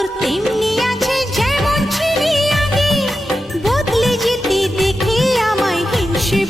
তোর বদলে যেতে দেখে আমায় হিংসে